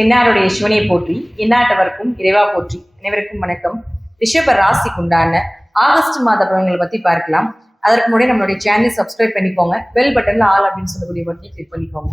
தென்னாருடைய சிவனை போற்றி எந்நாட்டவருக்கும் இறைவா போற்றி. அனைவருக்கும் வணக்கம். ரிஷப ராசிக்கு உண்டான ஆகஸ்ட் மாத பலன்களை பத்தி பார்க்கலாம். அதற்கு முன்னாடி நம்மளுடைய சேனல் சப்ஸ்கிரைப் பண்ணிக்கோங்க. பெல் பட்டன்ல ஆல் அப்படின்னு சொல்லக்கூடிய பட்டனை கிளிக் பண்ணிக்கோங்க.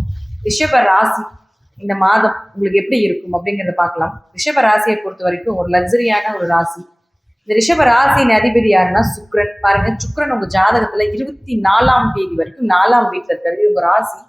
ரிஷப ராசி இந்த மாதம் உங்களுக்கு எப்படி இருக்கும் அப்படிங்கிறத பார்க்கலாம். ரிஷப ராசியை பொறுத்த வரைக்கும் ஒரு லக்ஸரியான ஒரு ராசி. இந்த ரிஷப ராசியின் அதிபதி யாருன்னா சுக்ரன் பாருங்க சுக்ரன் உங்க ஜாதகத்துல இருபத்தி நாலாம் தேதி வரைக்கும் நாலாம் வீட்டில் இருக்கிறது உங்க ராசி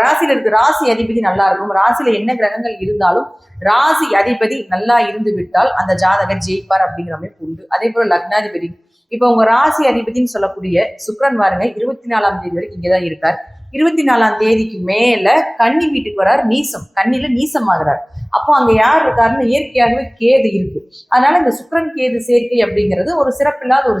ராசியில இருக்க ராசி அதிபதி நல்லா இருக்கும். ராசியில என்ன கிரகங்கள் இருந்தாலும் ராசி அதிபதி நல்லா இருந்து விட்டால் அந்த ஜாதகர் ஜெயிப்பார் அப்படிங்கிற அமைப்பு உண்டு. அதே போல லக்னாதிபதி. இப்ப உங்க ராசி அதிபதினு சொல்லக்கூடிய சுக்ரன் பாருங்க இருபத்தி நாலாம் தேதி வரைக்கும் இங்கதான் இருக்கார். இருபத்தி நாலாம் தேதிக்கு மேல கன்னி வீட்டுக்கு வரார் நீசம். கண்ணில நீசம் ஆகிறார் அப்போ அங்க யார் இருக்காருன்னு இயற்கையாகவே கேது இருக்கு. அதனால இந்த சுக்கரன் கேது சேர்க்கை அப்படிங்கிறது ஒரு சிறப்பில்லாத ஒரு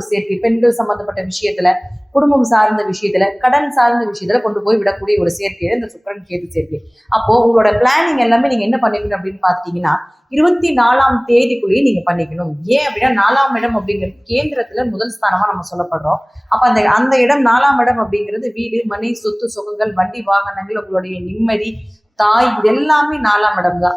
சேர்க்கை. பெண்கள் சம்பந்தப்பட்ட விஷயத்துல குடும்பம் சார்ந்த விஷயத்துல கடன் சார்ந்த விஷயத்துல கொண்டு போய் விடக்கூடிய ஒரு சேர்க்கை இந்த சுக்கரன் கேது சேர்க்கை. அப்போ உங்களோட பிளானிங் எல்லாமே நீங்க என்ன பண்ணிக்கணும் அப்படின்னு பாத்தீங்கன்னா இருபத்தி நாலாம் தேதிக்குள்ளேயே நீங்க பண்ணிக்கணும். ஏன் அப்படின்னா நாலாம் இடம் அப்படிங்கிறது கேந்திரத்துல முதல் ஸ்தானமா நம்ம சொல்லப்படுறோம். அப்ப அந்த அந்த இடம் நாலாம் இடம் அப்படிங்கிறது வீடு மனை சொத்து சுகங்கள் வண்டி வாகனங்கள் உங்களுடைய நிம்மதி தாய் இது எல்லாமே நாலாம் இடம் தான்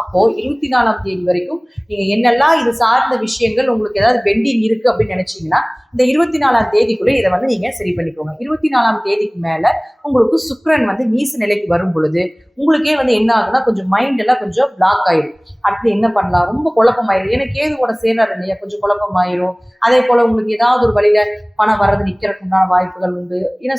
அப்போ இருபத்தி நாலாம் தேதி வரைக்கும் நீங்க என்னெல்லாம் இது சார்ந்த விஷயங்கள் உங்களுக்கு ஏதாவது பெண்டிங் இருக்கு அப்படின்னு நினைச்சீங்கன்னா இந்த இருபத்தி நாலாம் தேதிக்குள்ளே இதை வந்து நீங்க சரி பண்ணிக்கோங்க. இருபத்தி நாலாம் தேதிக்கு மேல உங்களுக்கு சுக்கரன் வந்து நீச நிலைக்கு வரும் பொழுது உங்களுக்கே வந்து என்ன ஆகுதுன்னா கொஞ்சம் மைண்ட் எல்லாம் கொஞ்சம் பிளாக் ஆயிடும் அடுத்து என்ன பண்ணலாம்? ரொம்ப குழப்பமாயிரும். ஏன்னா கேதுவோட சேர்றாரு இல்லையா? கொஞ்சம் குழப்பமாயிரும். அதே போல உங்களுக்கு ஏதாவது ஒரு வழியில பணம் வர்றது நிக்கிறதுக்கு உண்டான வாய்ப்புகள் உண்டு. ஏன்னா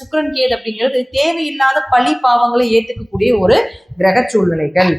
சுக்கரன் கேது அப்படிங்கிறது தேவையில்லாத பழி பாவங்களை ஏத்துக்கக்கூடிய ஒரு கிரக சூழ்நிலைகள்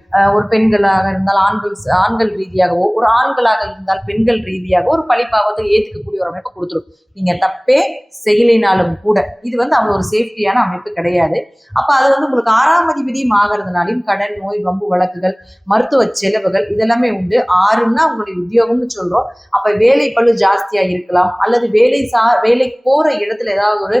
ஒரு பெண்களாக இருந்தால் ஆண்கள் ஆண்கள் ரீதியாகவோ ஒரு ஆண்களாக இருந்தால் பெண்கள் ரீதியாகவோ ஒரு பழிப்பாவத்தை ஏற்றுக்கக்கூடிய ஒரு அமைப்பை கொடுத்துரும். நீங்கள் தப்பே செய்யலைனாலும் கூட இது வந்து அவ்வளோ ஒரு சேஃப்டியான அமைப்பு கிடையாது. அப்போ அது வந்து உங்களுக்கு ஆறாம் அதிபதியும் ஆகிறதுனாலையும் கடன் நோய் வம்பு வழக்குகள் மருத்துவ செலவுகள் இதெல்லாமே உண்டு. ஆறுன்னா உங்களுடைய உத்தியோகம்னு சொல்கிறோம் அப்போ வேலை பழு ஜாஸ்தியாக இருக்கலாம். அல்லது வேலை சா வேலை போகிற இடத்துல ஏதாவது ஒரு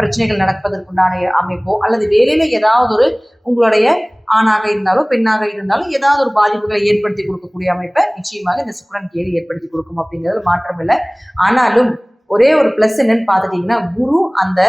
பிரச்சனைகள் நடப்பதற்குண்டான அமைப்போ அல்லது வேலையில் ஏதாவது ஒரு உங்களுடைய ஆணாக இருந்தாலும் பெண்ணாக இருந்தாலும் ஏதாவது ஒரு பாதிப்புகளை ஏற்படுத்தி கொடுக்கக்கூடிய அமைப்பை நிச்சயமாக இந்த சுக்கரன் கேது ஏற்படுத்தி கொடுக்கும் அப்படிங்கிறது மாற்றம் இல்லை ஆனாலும் ஒரே ஒரு பிளஸ் என்னன்னு பார்த்துட்டீங்கன்னா குரு அந்த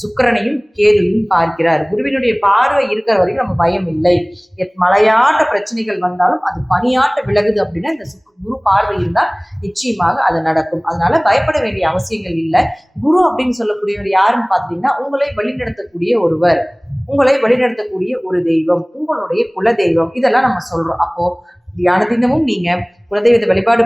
சுக்கிரனையும் கேதுவையும் பார்க்கிறார். குருவினுடைய பார்வை இருக்கிற வரைக்கும் நம்ம பயம் இல்லை. எத் மலையாட்ட பிரச்சனைகள் வந்தாலும் அது பணியாட்ட விலகுது அப்படின்னா இந்த சுக் குரு பார்வை இருந்தால் நிச்சயமாக அது நடக்கும். அதனால பயப்பட வேண்டிய அவசியங்கள் இல்லை. குரு அப்படின்னு சொல்லக்கூடியவர் யாருன்னு பார்த்தீங்கன்னா உங்களை வழிநடத்தக்கூடிய ஒருவர். உங்களை வழிநடத்தக்கூடிய ஒரு தெய்வம். உங்களுடைய குல தெய்வம் இதெல்லாம் நம்ம சொல்றோம். அப்போ தியான தினமும் நீங்க குலதெய்வத்தை வழிபாடு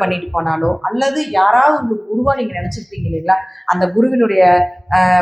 பண்ணிட்டு போனாலோ அல்லது யாராவது உங்களுக்கு குருவா நீங்க நினைச்சிருப்பீங்க இல்லைங்களா? அந்த குருவினுடைய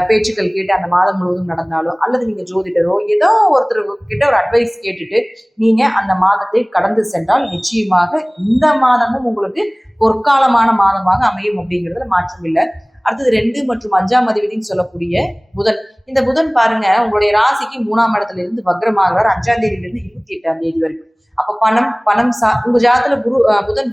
பேச்சுக்கள் கேட்டு அந்த மாதம் முழுவதும் நடந்தாலோ அல்லது நீங்க ஜோதிடரோ ஏதோ ஒருத்தர் கிட்ட ஒரு அட்வைஸ் கேட்டுட்டு நீங்க அந்த மாதத்தை கடந்து சென்றால் நிச்சயமாக இந்த மாதமும் உங்களுக்கு பொற்காலமான மாதமாக அமையும் அப்படிங்கிறதுல மாற்றம் இல்லை. அடுத்தது ரெண்டு மற்றும் அஞ்சாம் அதிபதினு சொல்லக்கூடிய புதன். இந்த புதன் பாருங்க உங்களுடைய ராசிக்கு மூணாம் இடத்துல இருந்து வக்ரமாகிறார். அஞ்சாம் தேதியிலிருந்து இருபத்தி எட்டாம் தேதி வரைக்கும். அப்ப பணம் பணம் சா உங்க ஜாதத்துல குரு புதன்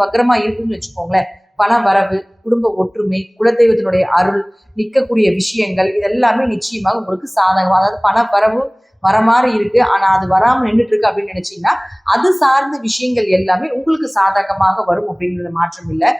பக்ரமா இருக்குன்னு வச்சுக்கோங்களேன். பண வரவு குடும்ப ஒற்றுமை குலதெய்வத்தினுடைய அருள் நிற்கக்கூடிய விஷயங்கள் இதெல்லாமே நிச்சயமாக உங்களுக்கு சாதகம். அதாவது பண வரவு வர மாதிரி இருக்கு. ஆனா அது வராமல் நின்றுட்டு இருக்கு அப்படின்னு நினைச்சீங்கன்னா அது சார்ந்த விஷயங்கள் எல்லாமே உங்களுக்கு சாதகமாக வரும் அப்படிங்கிறது மாற்றம் இல்லை.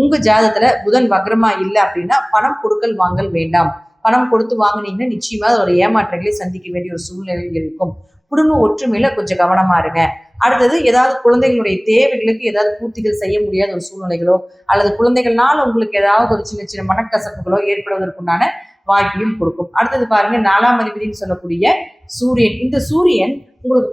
உங்க ஜாதத்துல புதன் வக்ரமா இல்லை அப்படின்னா பணம் கொடுக்கல் வாங்கல் வேண்டாம். பணம் கொடுத்து வாங்கினீங்கன்னா நிச்சயமா அதோட ஏமாற்றங்களை சந்திக்க வேண்டிய ஒரு சூழ்நிலைகள் இருக்கும். குடும்ப ஒற்றுமையில கொஞ்சம் கவனமா இருங்க. அடுத்தது ஏதாவது குழந்தைகளுடைய தேவைகளுக்கு ஏதாவது பூர்த்திகள் செய்ய முடியாத ஒரு சூழ்நிலைகளோ அல்லது குழந்தைகள்னால உங்களுக்கு ஏதாவது ஒரு சின்ன சின்ன மனக்கசப்புகளோ ஏற்படுவதற்குண்டான வாய்ப்பையும் கொடுக்கும். அடுத்தது பாருங்க நாலாம் அதிபதினு சொல்லக்கூடிய சூரியன். இந்த சூரியன் உங்களுக்கு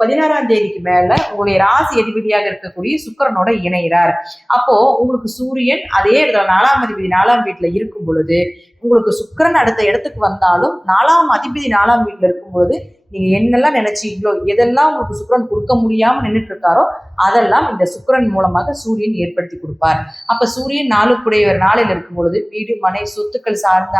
பதினாறாம் தேதிக்கு மேல உங்களுடைய ராசி அதிபதியாக இருக்கக்கூடிய சுக்கிரனோட இணைகிறார். அப்போ உங்களுக்கு சூரியன் அதே இடத்துல நாலாம் அதிபதி நாலாம் வீட்டுல இருக்கும் பொழுது உங்களுக்கு சுக்கரன் அடுத்த இடத்துக்கு வந்தாலும் நாலாம் அதிபதி நாலாம் வீட்டுல இருக்கும் பொழுது நீங்க என்னெல்லாம் நினைச்சீங்களோ எதெல்லாம் உங்களுக்கு சுக்கரன் கொடுக்க முடியாம நின்றுட்டு இருக்காரோ அதெல்லாம் இந்த சுக்கரன் மூலமாக சூரியன் ஏற்படுத்தி கொடுப்பார். அப்ப சூரியன் நாளுக்குடையவர் நாளில் இருக்கும் பொழுது வீடு மனை சொத்துக்கள் சார்ந்த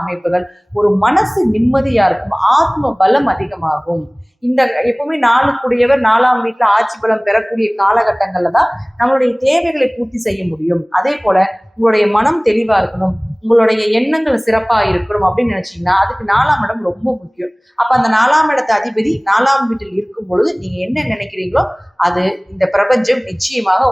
அமைப்புகள் ஒரு மனசு நிம்மதியா இருக்கும் ஆத்ம பலம் அதிகமாகும். இந்த எப்பவுமே நாளுக்குடையவர் நாலாம் வீட்டுல ஆட்சி பலம் பெறக்கூடிய காலகட்டங்கள்ல தான் நம்மளுடைய தேவைகளை பூர்த்தி செய்ய முடியும். அதே போல உங்களுடைய மனம் தெளிவா இருக்கணும் உங்களுடைய எண்ணங்கள் சிறப்பாக இருக்கணும் அப்படின்னு நினைச்சீங்கன்னா அதுக்கு நாலாம் இடம் ரொம்ப முக்கியம். அப்போ அந்த நாலாம் இடத்த அதிபதி நாலாம் வீட்டில் இருக்கும் பொழுது நீங்கள் என்ன நினைக்கிறீங்களோ அது இந்த பிரபஞ்சம் நிச்சயமாக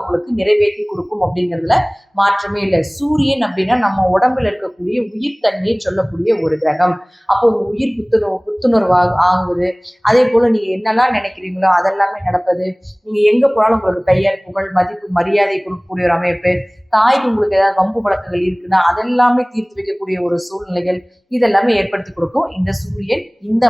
உங்களுக்கு நிறைவேற்றி கொடுக்கும் அப்படிங்கிறதுல மாற்றமே இல்லை. சூரியன் அப்படின்னா நம்ம உடம்புல இருக்கக்கூடிய உயிர் தன்மையை சொல்லக்கூடிய ஒரு கிரகம். அப்போ உயிர் புத்துணர்வு புத்துணர்வாக ஆகுது. அதே போல் நீங்கள் என்னெல்லாம் நினைக்கிறீங்களோ அதெல்லாமே நடப்பது. நீங்கள் எங்கே போனாலும் உங்களுக்கு பெயர் புகழ் மதிப்பு மரியாதை கொடுக்கக்கூடிய ஒரு அமைப்பு. தாய்க்கு உங்களுக்கு ஏதாவது வம்பு வழக்குகள் இருக்குன்னா அதெல்லாமே தீர்த்து வைக்கக்கூடிய ஒரு சூழ்நிலைகள் இதெல்லாமே ஏற்படுத்தி கொடுக்கும் இந்த சூரியன் இந்த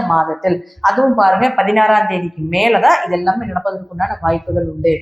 மாதத்தில். அதுவும் பாருங்க பதினாறாம் தேதிக்கு மேலதான் இதெல்லாமே நடப்பதற்குண்டான வாய்ப்புகள் உண்டு.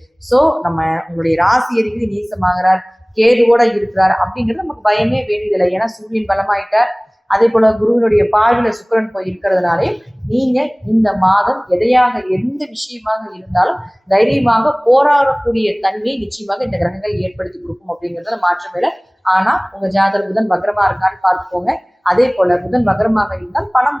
சோ நம்ம உங்களுடைய ராசி அதிபதி நீசமாகிறார் கேதுவோட இருக்கிறார் அப்படிங்கிறது நமக்கு பயமே வேண்டியதில்லை. ஏன்னா சூரியன் பலமாயிட்டார். அதே போல குருவினுடைய பார்வையில சுக்கிரன் போய் இருக்கிறதுனாலே நீங்க இந்த மாதம் எதையாக எந்த விஷயமாக இருந்தாலும் தைரியமாக போராடக்கூடிய தன்மையை நிச்சயமாக இந்த கிரகங்கள் ஏற்படுத்தி கொடுக்கும் அப்படிங்கிறதுல மாற்றம் இல்லை. ஆனா உங்க ஜாதர் புதன் பக்ரமா இருக்கான்னு பார்த்துக்கோங்க. அதே போல புதன் பக்ரமாக இருந்தால் பணம்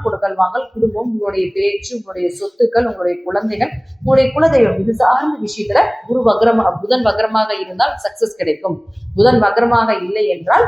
கொடுக்கல் வாங்கல் குடும்பம் உங்களுடைய பேச்சு உங்களுடைய சொத்துக்கள் உங்களுடைய குழந்தைகள் உங்களுடைய குலதெய்வம் இது சார்ந்த விஷயத்துல குரு வக்ரமா புதன் பக்ரமாக இருந்தால் சக்சஸ் கிடைக்கும். புதன் பக்ரமாக இல்லை என்றால்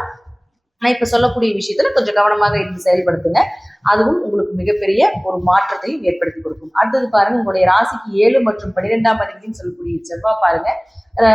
ஆனால் இப்ப சொல்லக்கூடிய விஷயத்துல கொஞ்சம் கவனமாக இருந்து செயல்படுத்துங்க. அதுவும் உங்களுக்கு மிகப்பெரிய ஒரு மாற்றத்தையும் ஏற்படுத்தி கொடுக்கும். அடுத்தது பாருங்க உங்களுடைய ராசிக்கு ஏழு மற்றும் பன்னிரெண்டாம் அதிபதினு சொல்லக்கூடிய செவ்வாய் பாருங்க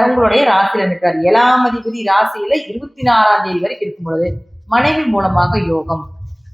உங்களுடைய ராசியில இருக்கிறார் ஏழாம் அதிபதி ராசியில இருபத்தி நாலாம் தேதி வரைக்கும் இருக்கும் பொழுது மனைவி மூலமாக யோகம்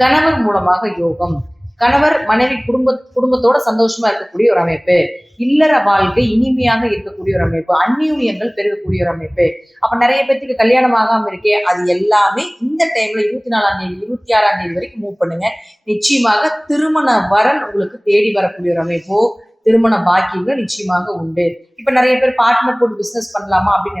கணவர் மூலமாக யோகம் கணவர் மனைவி குடும்ப குடும்பத்தோட சந்தோஷமா இருக்கக்கூடிய ஒரு அமைப்பு. இல்லற வாழ்க்கை இனிமையாக இருக்கக்கூடிய ஒரு அமைப்பு. அந்யூன்யங்கள் பெருகக்கூடிய ஒரு அமைப்பு. அப்ப நிறைய பேர்த்துக்கு கல்யாணம் ஆகாம இருக்கே அது எல்லாமே இந்த டைம்ல இருபத்தி நாலாம் தேதி இருபத்தி ஆறாம் தேதி வரைக்கும் மூவ் பண்ணுங்க. நிச்சயமாக திருமண வரன் உங்களுக்கு தேடி வரக்கூடிய ஒரு அமைப்போ. திருமண பாக்கியங்கள் நிச்சயமாக உண்டு. இப்ப நிறைய பேர் பார்ட்னர் போட்டு பிசினஸ் பண்ணலாமா அப்படின்னு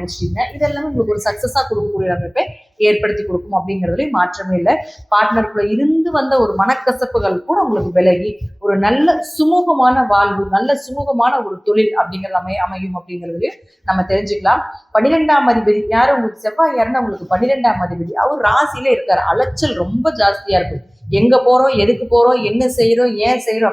நினைச்சிட்டீங்க இதெல்லாமே உங்களுக்கு ஒரு சக்சஸா கொடுக்கக்கூடிய அமைப்பை ஏற்படுத்தி கொடுக்கும் அப்படிங்கிறதுலயும் மாற்றமே இல்லை. பார்ட்னருக்குள்ள இருந்து வந்த ஒரு மனக்கசப்புகள் கூட உங்களுக்கு விலகி ஒரு நல்ல சுமூகமான வாழ்வு நல்ல சுமூகமான ஒரு தொழில் அப்படிங்கிறது அமைய அமையும் அப்படிங்கிறதுலயும் நம்ம தெரிஞ்சுக்கலாம். பன்னிரெண்டாம் அதிபதி யாரும் உங்களுக்கு செவ்வாய் யாருன்னா உங்களுக்கு பன்னிரெண்டாம் அதிபதி. அவர் ராசியில இருக்காரு. அலைச்சல் ரொம்ப ஜாஸ்தியா இருக்கும் எங்க போறோம் எதுக்கு போறோம் என்ன செய்யறோம் ஏன் செய்யறோம்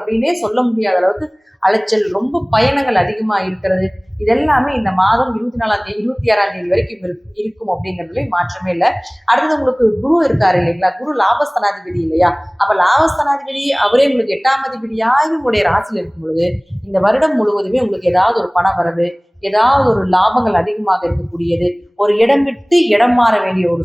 அப்படின்னே சொல்ல முடியாத அளவுக்கு அலைச்சல் ரொம்ப பயணங்கள் அதிகமா இருக்கிறது. இதெல்லாமே இந்த மாதம் இருபத்தி நாலாம் தேதி இருபத்தி ஆறாம் தேதி வரைக்கும் இருக்கும் அப்படிங்கிறதுல மாற்றமே இல்லை. அடுத்தது உங்களுக்கு குரு இருக்காரு இல்லைங்களா? குரு லாபஸ்தனாதிபதி இல்லையா? அப்ப லாபஸ்தனாதிபதி அவரே உங்களுக்கு எட்டாம் அதிபதியாகி உங்களுடைய ராசியில் இருக்கும் பொழுது இந்த வருடம் முழுவதுமே உங்களுக்கு ஏதாவது ஒரு பணம் வரது ஏதாவது ஒரு லாபங்கள் அதிகமாக இருக்கக்கூடியது ஒரு இடம் விட்டு இடம் மாற வேண்டிய ஒரு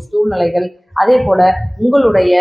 சூழ்நிலைகள் அதே போல உங்களுடைய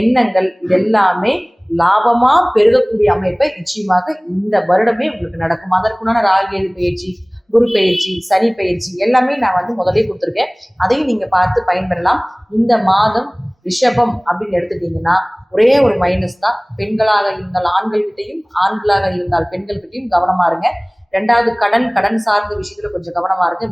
எண்ணங்கள் இதெல்லாமே லாபமா பெருகக்கூடிய அமைப்பை நிச்சயமாக இந்த வருடமே உங்களுக்கு நடக்கும். அதற்குண்டான ராகேது பயிற்சி குரு பயிற்சி சனி பயிற்சி எல்லாமே நான் வந்து முதலே கொடுத்துருக்கேன். அதையும் நீங்க பார்த்து பயன்பெறலாம். இந்த மாதம் ரிஷபம் அப்படின்னு எடுத்துட்டீங்கன்னா ஒரே ஒரு மைனஸ் தான். பெண்களாக இருந்தால் ஆண்கள் கிட்டையும் ஆண்களாக இருந்தால் பெண்கள் கிட்டையும் கவனமா இருங்க. ரெண்டாவது கடன் கடன் சார்ந்த விஷயத்துல கொஞ்சம் கவனமா இருக்கு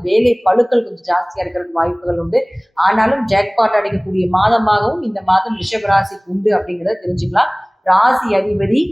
வேலை பழுக்கள் கொஞ்சம் ஜாஸ்தியா இருக்கிறதுக்கு வாய்ப்புகள் உண்டு. ஆனாலும் ஜாக்பாட் அடிக்கக்கூடிய மாதமாகவும் இந்த மாதம் ரிஷபராசி உண்டு அப்படிங்கிறத தெரிஞ்சுக்கலாம். ராசி அதிபதி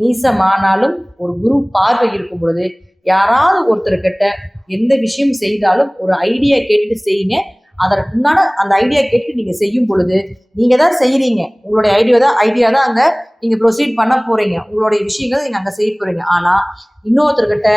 நீசமானாலும் ஒரு குரு பார்வை இருக்கும் பொழுது யாராவது ஒருத்தர்கிட்ட எந்த விஷயம் செய்தாலும் ஒரு ஐடியா கேட்டுட்டு செய்யுங்க. அதற்குண்டான அந்த ஐடியா கேட்டு நீங்க செய்யும் பொழுது நீங்க தான் செய்யறீங்க உங்களுடைய ஐடியா தான் ஐடியா தான் அங்க நீங்க ப்ரொசீட் பண்ண போறீங்க. உங்களுடைய விஷயங்களை நீங்க அங்க செய்ய போறீங்க. ஆனா இன்னொருத்தர்கிட்ட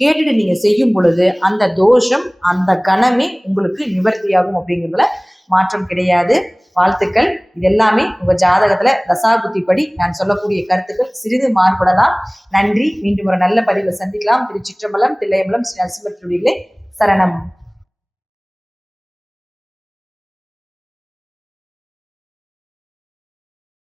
கேட்டுட்டு நீங்க செய்யும் பொழுது அந்த தோஷம் அந்த கணமே உங்களுக்கு நிவர்த்தியாகும் அப்படிங்கிறதுல மாற்றம் கிடையாது. வாழ்த்துக்கள். இது எல்லாமே உங்க ஜாதகத்துல தசாபுத்தி படி நான் சொல்லக்கூடிய கருத்துக்கள். சிறிது மாறுபடலாம் நன்றி. மீண்டும் ஒரு நல்ல பதிவை சந்திக்கலாம். திரு சிற்றம்பலம் தில்லையம்பலம் ஸ்ரீ நரசிம்ம சரணம்.